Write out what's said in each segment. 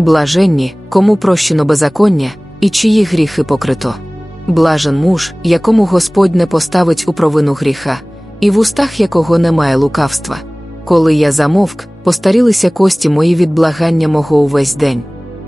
Блаженні, кому прощено беззаконня, і чиї гріхи покрито. Блажен муж, якому Господь не поставить у провину гріха, і в устах якого немає лукавства. Коли я замовк, постарілися кості мої від благання мого увесь день.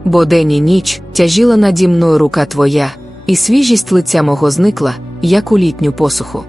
Бо день і ніч тяжіла наді мною рука твоя, і свіжість лиця мого зникла, як у літню посуху.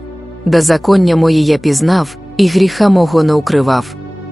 Беззаконня мої я пізнав, і гріха мого не укривав.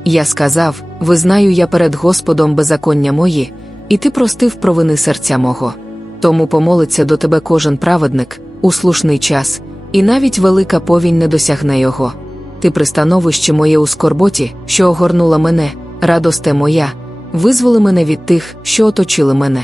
Я сказав: визнаю я перед Господом беззаконня мої, і ти простив провини серця мого. Тому помолиться до тебе кожен праведник у слушний час, і навіть велика повінь не досягне його. Ти пристановище моє у скорботі, що огорнула мене, радосте моя, визволи мене від тих, що оточили мене.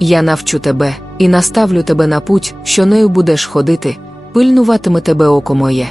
Я навчу тебе і наставлю тебе на путь, що нею будеш ходити, пильнуватиме тебе око моє.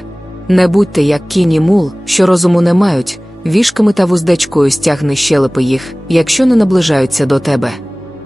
Не будьте, як кінь і мул, що розуму не мають, вішками та вуздечкою стягни щелепи їх, якщо не наближаються до тебе.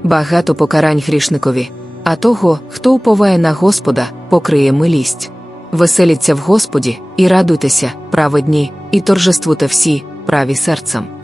Багато покарань грішникові, а того, хто уповає на Господа, покриє милість. Веселіться в Господі і радуйтеся, праведні, і торжествуйте всі, праві серцем.